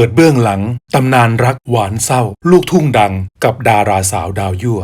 ปิดเบื้องหลัง ตำนานรักหวานเศร้า ลูกทุ่งดังกับดาราสาวดาวยั่ว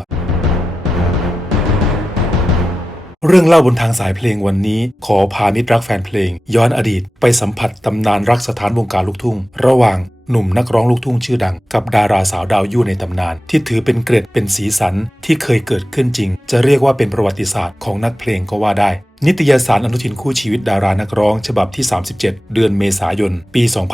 เรื่องเล่าบนทางสายเพลงวันนี้ ขอพามิตรรักแฟนเพลง ย้อนอดีตไปสัมผัสตำนานรักสถานวงการลูกทุ่ง ระหว่างหนุ่มนักร้องลูกทุ่งชื่อดัง กับดาราสาวดาวยั่ในตำนาน ที่ถือเป็นเกร็ดเป็นสีสันที่เคยเกิดขึ้นจริง จะเรียกว่าเป็นประวัติศาสตร์ของนักเพลงก็ว่าได้ นิตยสารอนุทินคู่ชีวิตดารานักร้อง ฉบับที่ 37 เดือนเมษายน ปี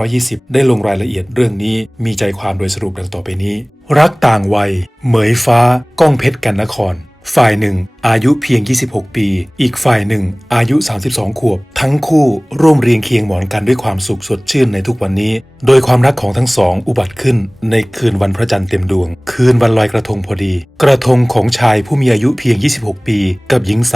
2520 ได้ลงรายละเอียดเรื่องนี้ มีใจความโดยสรุปดังต่อไปนี้ รักต่างวัย เหมยฟ้า ก้องเพชรกันนคร ฝ่ายหนึ่ง อายุเพียง 26 ปี อีกฝ่ายหนึ่ง อายุ 32 ขวบ ทั้งคู่ร่วมเรียงเคียงหมอนกันด้วยความสุขสดชื่นในทุกวันนี้ โดยความรักของทั้งสองอุบัติขึ้นในคืนวันพระจันทร์เต็มดวง คืนวันลอยกระทงพอดี กระทงของชายผู้มีอายุเพียง 26 ปี กับหญิงส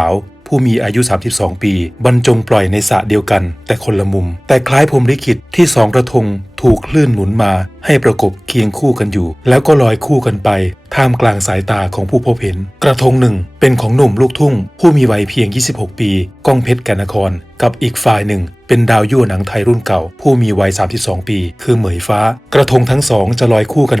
าวผู้มีอายุ 32 ปี บรรจงปล่อยในสระเดียวกัน แต่คนละมุม แต่คล้ายพรมลิขิตที่สองกระทงถูกคลื่นหนุนมาให้ประกบเคียงคู่กันอยู่ แล้วก็ลอยคู่กันไปท่ามกลางสายตาของผู้พบเห็น กระทงหนึ่งเป็นของหนุ่มลูกทุ่ง ผู้มีวัยเพียง 26 ปี ก้องเพชรกันนคร กับอีกฝ่ายหนึ่ง เป็นดาวยั่วหนังไทยรุ่นเก่า ผู้มีวัย 32 ปี คือเหมยฟ้า กระทงทั้งสองจะลอยคู่กัน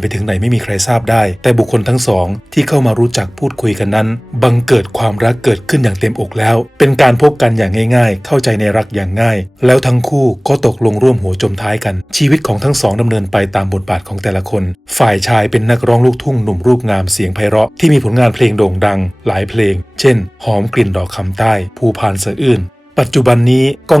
ไปถึงไหนไม่มีใครทราบได้ แต่บุคคลทั้งสองที่เข้ามารู้จักพูดคุยกันนั้น บังเกิดความรักเกิดขึ้นอย่างเต็มอกแล้ว เป็นการพบกันอย่างง่าย ๆ เข้าใจในรักอย่างง่าย แล้วทั้งคู่ก็ตกลงร่วมหัวจมท้ายกันชีวิตของทั้งสองดำเนินไปตามบทบาทของแต่ละคน ฝ่ายชายเป็นนักร้องลูกทุ่งหนุ่มรูปงามเสียงไพเราะที่มีผลงานเพลงโด่งดัง หลายเพลง เช่น หอมกลิ่นดอกคำใต้ ภูพานสะอื้นปัจจุบันนี้ก้อ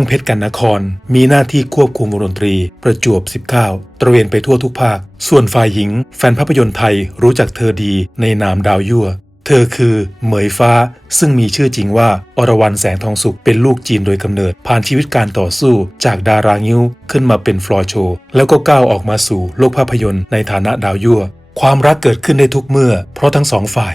งเพชรกันนคร มีหน้าที่ควบคุมวงดนตรี ประจวบ 19 ตระเวนไปทั่วทุกภาค ส่วนฝ่ายหญิง แฟนภาพยนตร์ไทยรู้จักเธอดีในนามดาวยั่ว เธอคือเหมยฟ้า ซึ่งมีชื่อจริงว่าอรวรรณแสงทองสุขเป็นลูกจีนโดยกำเนิด ผ่านชีวิตการต่อสู้จากดารางิ้ว ขึ้นมาเป็นฟลอร์โชว์ แล้วก็ก้าวออกมาสู่โลกภาพยนตร์ในฐานะดาวยั่ว ความรักเกิดขึ้นได้ทุกเมื่อ เพราะทั้งสองฝ่าย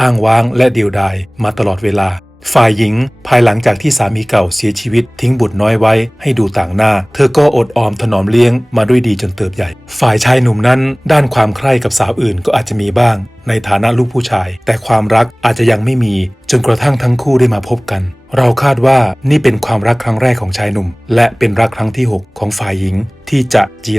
อ้างว้างและเดียวดายมาตลอดเวลา ฝ่ายหญิงภายหลังจากที่สามีเก่าเสียชีวิตทิ้งบุตรน้อยไว้ให้ดูต่างหน้า เธอก็อดออมถนอมเลี้ยงมาด้วยดีจนเติบใหญ่ ฝ่ายชายหนุ่มนั้น ด้านความใคร่กับสาวอื่นก็อาจจะมีบ้าง ในฐานะลูกผู้ชาย แต่ความรักอาจจะยังไม่มี จนกระทั่งทั้งคู่ได้มาพบกัน เราคาดว่านี่เป็นความรักครั้งแรกของชายหนุ่ม และเป็นรักครั้งที่ 6 ของฝ่ายหญิงที่จะจี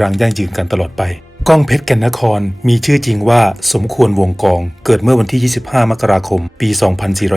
รังยั่งยืนกันตลอดไป ก้องเพชรแกันนครมีชื่อจริงว่าสมควรวงกอง เกิดเมื่อวันที่ 25 มกราคม ปี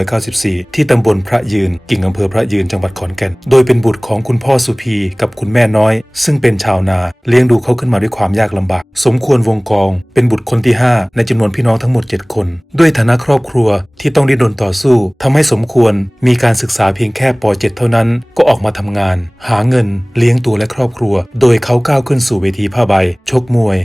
2494 ที่ตำบลพระยืน กิ่งอำเภอพระยืนจังหวัดขอนแก่น โดยเป็นบุตรของคุณพ่อสุพีกับคุณแม่น้อย ซึ่งเป็นชาวนา เลี้ยงดูเขาขึ้นมาด้วยความยากลำบาก สมควรวงกอง เป็นบุตรคนที่ 5 ในจำนวนพี่น้องทั้งหมด 7 คน ด้วยฐานะครอบครัวที่ต้องดิ้นรนต่อสู้ทำให้สมควรมีการศึกษาเพียงแค่ป .7 เท่านั้น ก็ออกมาทำงาน หาเงิน เลี้ยงตัวและครอบครัว โดยเขาก้าวขึ้นสู่เวทีผ้าใบ ชกมวย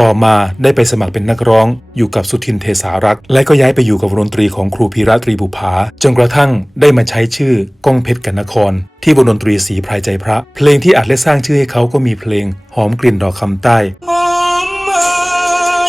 ต่อมาได้ไปสมัครเป็นนักร้องอยู่กับสุทินเทสารักษ์และก็ย้ายไปอยู่กับวงดนตรีของครูพีระตรีบุภาจนกระทั่งได้มาใช้ชื่อก้องเพชรกันนคร ที่วงดนตรีสีไพรใจพระ เพลงที่อัดและสร้างชื่อให้เขาก็มีเพลงหอมกลิ่นดอกคำใต้หอมเอ่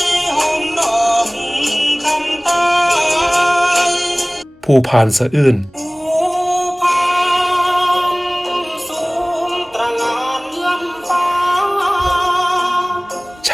ยหอมดอกคำใต้ภูพานสะอื้น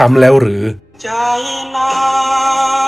ช้ำแล้วหรือ ใจนา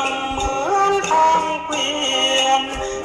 งเหมือนทองเกวียน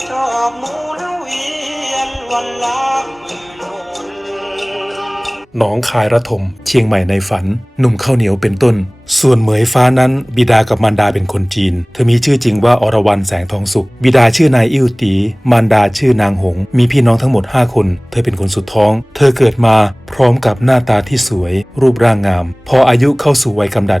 ชอบหมูลเวียนวันละหมื่นหนหนองคายระถมเชียงใหม่ในฝัน หนุ่มข้าวเหนียวเป็นต้น ส่วนเหมยฟ้านั้นบิดากับมารดาเป็นคนจีน เธอมีชื่อจริงว่าอรวรรณแสงทองสุข บิดาชื่อนายอิ่วตี มารดาชื่อนางหง มีพี่น้องทั้งหมด 5 คน เธอเป็นคนสุดท้อง เธอเกิดมาพร้อมกับหน้าตาที่สวย รูปร่างงาม พออายุเข้าสู่วัยกำดัด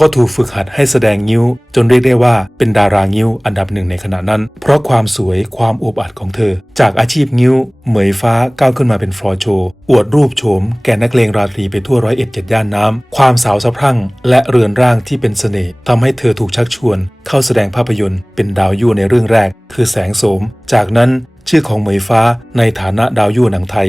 ก็ถูกฝึกหัดให้แสดงนิ้ว จนเรียกได้ว่าเป็นดารางิ้วอันดับหนึ่งในขณะนั้น เพราะความสวยความอวบอัดของเธอ จากอาชีพงิ้ว เหมยฟ้าก้าวขึ้นมาเป็นฟลอโชว์อวดรูปโฉมแก่นักเลงราตรีไปทั่วร้อยเอ็ดเจ็ดย่านน้ำความสาวสะพรั่ง และเรือนร่างที่เป็นเสน่ห์ทำให้เธอถูกชักชวน เข้าแสดงภาพยนตร์ เป็นดาวยั่วในเรื่องแรก คือแสงโสม จากนั้นชื่อของเหมยฟ้าในฐานะดาวยั่วหนังไทย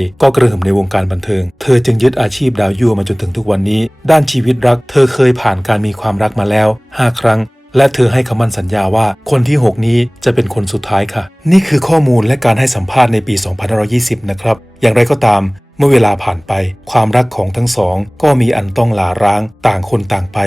ก็กระหึ่มในวงการบันเทิง เธอจึงยึดอาชีพดาวยั่วมาจนถึงทุกวันนี้ ด้านชีวิตรัก เธอเคยผ่านการมีความรักมาแล้ว 5 ครั้ง และเธอให้คำมั่นสัญญาว่าคนที่ 6 นี้จะเป็นคนสุดท้ายค่ะ นี่คือข้อมูลและการให้สัมภาษณ์ในปี2520 นะครับ อย่างไรก็ตามเมื่อเวลาผ่านไป ความรักของทั้งสองก็มีอันต้องลาร้าง ต่างคนต่างไป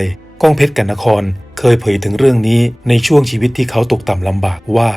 ก้องเพชรกันนคร เคยเผยถึงเรื่องนี้ในช่วงชีวิตที่เขาตกต่ำลำบากว่า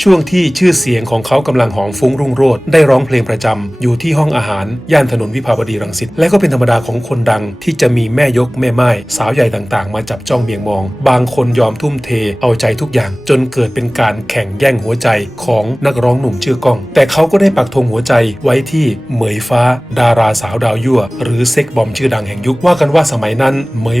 ช่วงที่ชื่อเสียงของเขากำลังหอมฟุ้งรุ่งโรจน์ได้ร้องเพลงประจำอยู่ที่ห้องอาหาร ย่านถนนวิภาวดีรังสิตและก็เป็นธรรมดาของคนดัง ที่จะมีแม่ยกแม่ไม้สาวใหญ่ต่างๆ มาจับจ้องเมียงมอง บางคนยอมทุ่มเทเอาใจทุกอย่าง จนเกิดเป็นการแข่งแย่งหัวใจของนักร้องหนุ่มชื่อก้อง แต่เขาก็ได้ปักธงหัวใจไว้ที่เหมยฟ้า ดาราสาวดาวยั่ว หรือเซ็กบอมชื่อดังแห่งยุคว่ากันว่าสมัยนั้นเหมย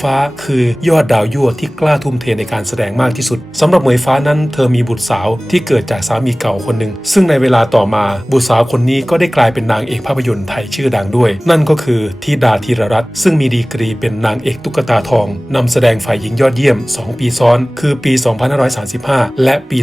ฟ้าคือยอดดาวยั่วที่กล้าทุ่มเทในการแสดงมากที่สุดสำหรับเหมยฟ้านั้น เธอมีบุตรสาวที่เกิดจากสามีเก่าคนหนึ่งซึ่งในเวลาต่อมาบุตรสาวคนนี้ก็ได้กลายเป็นนางเอกภาพยนตร์ไทยชื่อดังด้วย นั่นก็คือธิดาธีรรัตน์ซึ่งมีดีกรีเป็นนางเอกตุ๊กตาทองนำแสดงฝ่ายหญิงยอดเยี่ยม 2 ปีซ้อน คือปี 2535 และปี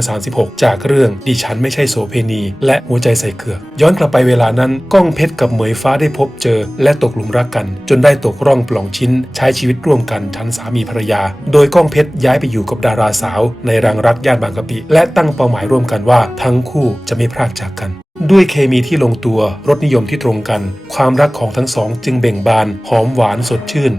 2536 จากเรื่องดิฉันไม่ใช่โสเพณี และหัวใจใส่เกลือย้อนกลับไปเวลานั้นก้องเพชรกับเหมยฟ้าได้พบเจอ และตกหลุมรักกัน จนได้ตกร่องปล่องชิ้น ใช้ชีวิตร่วมกันชั้นสามีภรรยา โดยก้องเพชรย้ายไปอยู่กับดาราสาว ในรังรักย่านบางกะปิและตั้งเป้าหมายร่วมกันว่าทั้งคู่จะไม่พลากจากกัน ด้วยเคมีที่ลงตัวรสนิยมที่ตรงกัน ความรักของทั้งสองจึงเบ่งบาน หอมหวานสดชื่น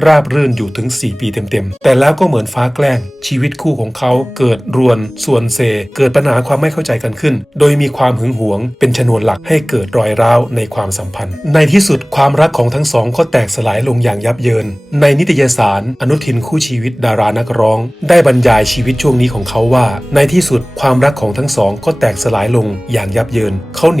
ราบรื่นอยู่ถึง 4 ปีเต็มๆ แต่แล้วก็เหมือนฟ้าแกล้ง ชีวิตคู่ของเขาเกิดรวน ส่วนเซ เกิดปัญหาความไม่เข้าใจกันขึ้น โดยมีความหึงหวง เป็นชนวนหลักให้เกิดรอยร้าวในความสัมพันธ์ ในที่สุดความรักของทั้งสองก็แตกสลายลงอย่างยับเยิน ในนิตยสาร อนุทินคู่ชีวิตดารานักร้อง ได้บรรยายชีวิตช่วงนี้ของเขาว่า ในที่สุดความรักของทั้งสองก็แตกสลายลงอย่างยับเยินเขาาห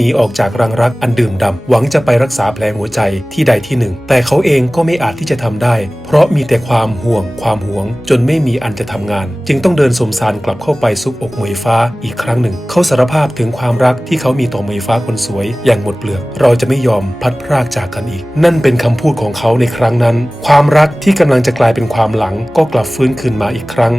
นีออกจากรังรักอันดื่มดำหวังจะไปรักษาแผลหัวใจที่ใดที่หนึ่ง แต่เขาเองก็ไม่อาจที่จะทำได้ เพราะมีแต่ความห่วง ความหวง จนไม่มีอันจะทำงาน จึงต้องเดินสมสารกลับเข้าไปซุบอกเหมยฟ้าอีกครั้งหนึ่ง เขาสารภาพถึงความรักที่เขามีต่อเหมยฟ้าคนสวย อย่างหมดเปลือก เราจะไม่ยอมพัดพรากจากกันอีก นั่นเป็นคำพูดของเขาในครั้งนั้น ความรักที่กำลังจะกลายเป็นความหลัง ก็กลับฟื้นคืนมาอีกครั้ง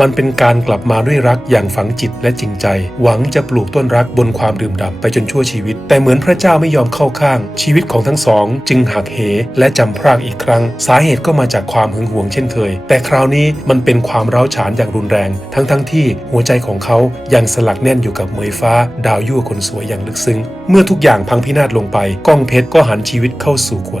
มันเป็นการกลับมาด้วยรักอย่างฝังจิตและจริงใจ หวังจะปลูกต้นรักบนความดื่มด่ำไปจนชั่วชีวิต แต่เหมือนพระเจ้าไม่ยอมเข้าข้าง ชีวิตของทั้งสอง จึงหักเหและจำพรากอีกครั้ง สาเหตุก็มาจากความหึงหวงเช่นเคย แต่คราวนี้มันเป็นความร้าวฉานอย่างรุนแรง ทั้งทั้งๆที่หัวใจของเขายังสลักแน่นอยู่กับเมยฟ้า ดาวยั่วคนสวยอย่างลึกซึ้ง เมื่อทุกอย่างพังพินาศลงไป ก้องเพชรก็หันชีวิตเข้าสู่ขว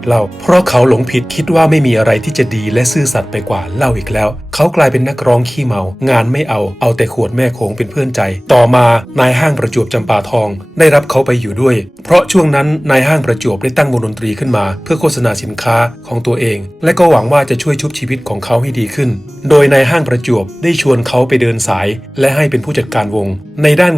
ดเหล้าเพราะเขาหลงผิดคิดว่าไม่มีอะไรที่จะดีและซื่อสัตย์ไปกว่าเหล้าอีกแล้ว เขากลายเป็นนักร้องขี้เมา งานไม่เอาเอาแต่ขวดแม่โขงเป็นเพื่อนใจ ต่อมานายห้างประจวบจำปาทอง ได้รับเขาไปอยู่ด้วย เพราะช่วงนั้นนายห้างประจวบได้ตั้งวงดนตรีขึ้นมา เพื่อโฆษณาสินค้าของตัวเอง และก็หวังว่าจะช่วยชุบชีวิตของเขาให้ดีขึ้น โดยนายห้างประจวบได้ชวนเขาไปเดินสาย และให้เป็นผู้จัดการวง ในด้าน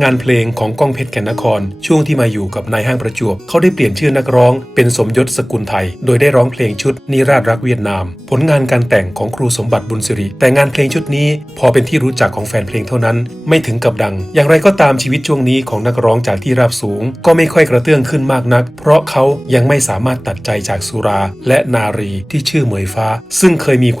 งานเพลงของก้องเพชรแก่นนคร ช่วงที่มาอยู่กับนายห้างประจวบ เขาได้เปลี่ยนชื่อนักร้อง เป็นสมยศสกุลไทย โดยได้ร้องเพลงชุดนิราชรักเวียดนาม ผลงานการแต่งของครูสมบัติบุญสิริ แต่งานเพลงชุดนี้ พอเป็นที่รู้จักของแฟนเพลงเท่านั้น ไม่ถึงกับดัง อย่างไรก็ตามชีวิตช่วงนี้ของนักร้องจากที่ราบสูงก็็ไม่ค่อยกระเตื้องขึ้นมากนัก เพราะเขายังไม่สามารถตัดใจจากสุราและนารีที่ชื่อเหมยฟ้า ซึ่งเคยมีค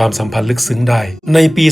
วามสัมพันธ์ลึกซึ้งได้ ในปี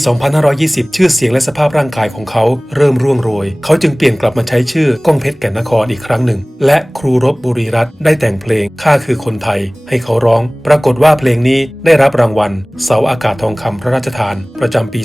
2520 ชื่อเสียงและสภาพร่างกายของเขาเริ่มร่วงโรย เขาจึงเปลี่ยนกลับมาใช้ชื่อก้องเพชรแก่นนครอีกครั้งหนึ่ง และครูรบบุรีรัตน์ได้แต่งเพลงข้าคือคนไทย ให้เขาร้อง ปรากฏว่าเพลงนี้ได้รับรางวัล เสาอากาศทองคำพระราชทาน ประจำปี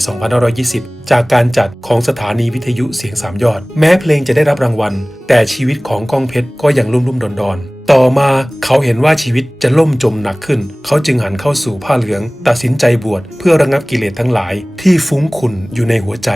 2520 จากการจัดของสถานีวิทยุเสียงสามยอด แม้เพลงจะได้รับรางวัล แต่ชีวิตของก้องเพชรก็ยังลุ่มลุ่มดอนดอนๆต่อมาเขาเห็นว่าชีวิตจะล่มจมหนักขึ้น เขาจึงหันเข้าสู่ผ้าเหลือง ตัดสินใจบวชเพื่อระงับกิเลสทั้งหลาย ที่ฟุ้งขุ่นอยู่ในหัวใจ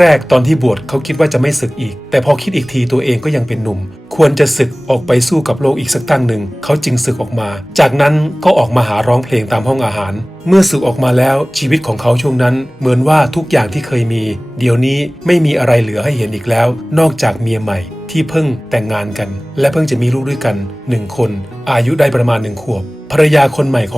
แรก ๆ ตอนที่บวชเขาคิดว่าจะไม่ศึกอีก แต่พอคิดอีกทีตัวเองก็ยังเป็นหนุ่ม ควรจะศึกออกไปสู้กับโลกอีกสักตั้งหนึ่ง เขาจึงศึกออกมา จากนั้นก็ออกมาหาร้องเพลงตามห้องอาหาร เมื่อศึกออกมาแล้วชีวิตของเขาช่วงนั้น เหมือนว่าทุกอย่างที่เคยมี เดี๋ยวนี้ไม่มีอะไรเหลือให้เห็นอีกแล้ว นอกจากเมียใหม่ ที่เพิ่งแต่งงานกัน และเพิ่งจะมีลูกด้วยกันหนึ่งคน อายุได้ประมาณหนึ่งขวบภรรยาคนใหม่ข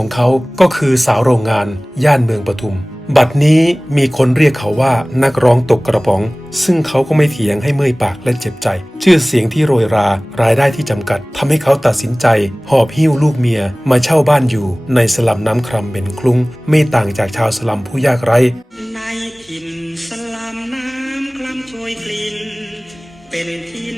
องเขาก็คือสาวโรงงาน ย่านเมืองปทุม บัดนี้มีคนเรียกเขาว่านักร้องตกกระป๋อง ซึ่งเขาก็ไม่เถียงให้เมื่อยปากและเจ็บใจ ชื่อเสียงที่โรยรารายได้ที่จำกัดทำให้เขาตัดสินใจ หอบหิ้วลูกเมียมาเช่าบ้านอยู่ ในสลัมน้ำครำเบนคลุ้ง ไม่ต่างจากชาวสลัมผู้ยากไร้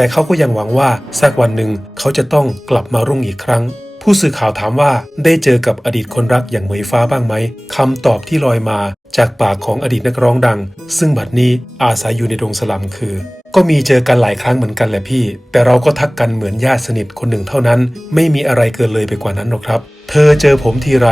แต่เขาก็ยังหวังว่าสักวันหนึ่งเขาจะต้องกลับมารุ่งอีกครั้ง ผู้สื่อข่าวถามว่าได้เจอกับอดีตคนรักอย่างเหมยฟ้าบ้างไหมคำตอบที่ลอยมาจากปากของอดีตนักร้องดัง ซึ่งบัดนี้อาศัยอยู่ในดงสลัมคือ ก็มีเจอกันหลายครั้งเหมือนกันแหละพี่ แต่เราก็ทักกันเหมือนญาติสนิทคนหนึ่งเท่านั้น ไม่มีอะไรเกินเลยไปกว่านั้นหรอกครับ เธอเจอผมทีไร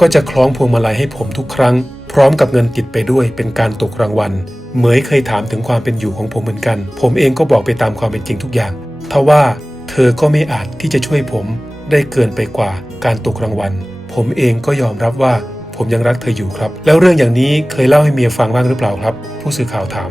ก็จะคล้องพวงมาลัยให้ผมทุกครั้ง พร้อมกับเงินติดไปด้วยเป็นการตกรางวัล เหมยเคยถามถึงความเป็นอยู่ของผมเหมือนกัน ผมเองก็บอกไปตามความเป็นจริงทุกอย่าง ทว่าเธอก็ไม่อาจที่จะช่วยผมได้เกินไปกว่าการตกรางวัล ผมเองก็ยอมรับว่าผมยังรักเธออยู่ครับ แล้วเรื่องอย่างนี้เคยเล่าให้เมียฟังบ้างหรือเปล่าครับ ผู้สื่อข่าวถาม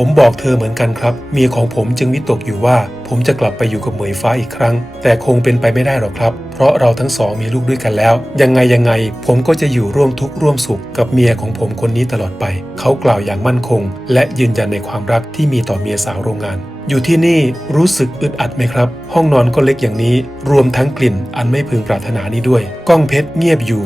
ผมบอกเธอเหมือนกันครับ เมียของผมจึงวิตกอยู่ว่า ผมจะกลับไปอยู่กับเหมยฟ้าอีกครั้ง แต่คงเป็นไปไม่ได้หรอกครับ เพราะเราทั้งสองมีลูกด้วยกันแล้ว ยังไงยังไง ผมก็จะอยู่ร่วมทุกข์ร่วมสุข กับเมียของผมคนนี้ตลอดไป เขากล่าวอย่างมั่นคง และยืนยันในความรักที่มีต่อเมียสาวโรงงานอยู่ที่นี่รู้สึกอึดอัดไหมครับ ห้องนอนก็เล็กอย่างนี้ รวมทั้งกลิ่นอันไม่พึงปรารถนานี้ด้วย ก้องเพชรเงียบอยู่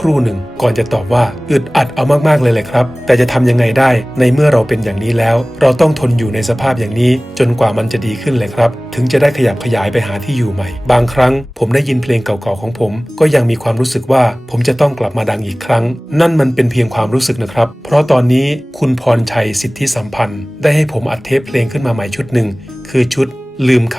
ครู่หนึ่ง ก่อนจะตอบว่าอึดอัดเอามากๆเลยแหละครับ แต่จะทำยังไงได้ ในเมื่อเราเป็นอย่างนี้แล้ว เราต้องทนอยู่ในสภาพอย่างนี้ จนกว่ามันจะดีขึ้นเลยครับ ถึงจะได้ขยับขยายไปหาที่อยู่ใหม่ บางครั้งผมได้ยินเพลงเก่าๆของผม ก็ยังมีความรู้สึกว่าผมจะต้องกลับมาดังอีกครั้ง นั่นมันเป็นเพียงความรู้สึกนะครับ เพราะตอนนี้คุณพรชัยสิทธิสัมพันธ์ ได้ให้ผมอัดเทปเพลงขึ้นมาใหม่ชุดหนึ่งคือชุด ลืมค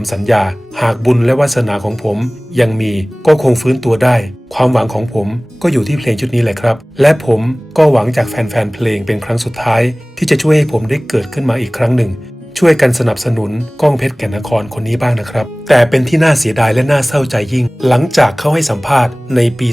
ำสัญญา หากบุญและวาสนาของผม ยังมีก็คงฟื้นตัวได้ ความหวังของผมก็อยู่ที่เพลงชุดนี้แหละครับ และผมก็หวังจากแฟนๆเพลงเป็นครั้งสุดท้าย ที่จะช่วยให้ผมได้เกิดขึ้นมาอีกครั้งหนึ่ง ช่วยกันสนับสนุนก้องเพชรแก่นนครคนนี้บ้างนะครับ แต่เป็นที่น่าเสียดายและน่าเศร้าใจยิ่ง หลังจากเข้าให้สัมภาษณ์ในปี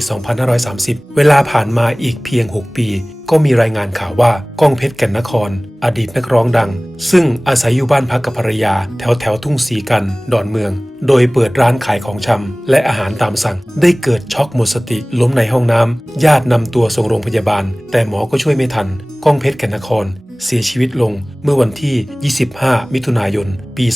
2530 เวลาผ่านมาอีกเพียง 6 ปี ก็มีรายงานข่าวว่าก้องเพชรแก่นนคร อดีตนักร้องดัง ซึ่งอาศัยอยู่บ้านพักกับภรรยา แถวแถวทุ่งสีกัน ดอนเมือง โดยเปิดร้านขายของชำและอาหารตามสั่ง ได้เกิดช็อกหมดสติล้มในห้องน้ำญาตินำตัวส่งโรงพยาบาล แต่หมอก็ช่วยไม่ทันก้องเพชรแก่นนคร เสียชีวิตลงเมื่อวันที่ 25 มิถุนายน ปี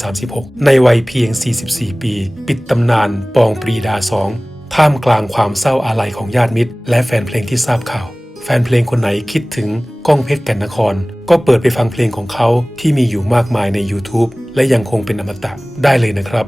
2536 ในวัยเพียง 44 ปี ปิดตำนานปองปรีดาสองท่ามกลางความเศร้าอาลัยของญาติมิตร และแฟนเพลงที่ทราบข่าว แฟนเพลงคนไหนคิดถึงก้องเพชรแก่นนคร ก็เปิดไปฟังเพลงของเขาที่มีอยู่มากมายใน YouTube และยังคงเป็นอมตะได้เลยนะครับ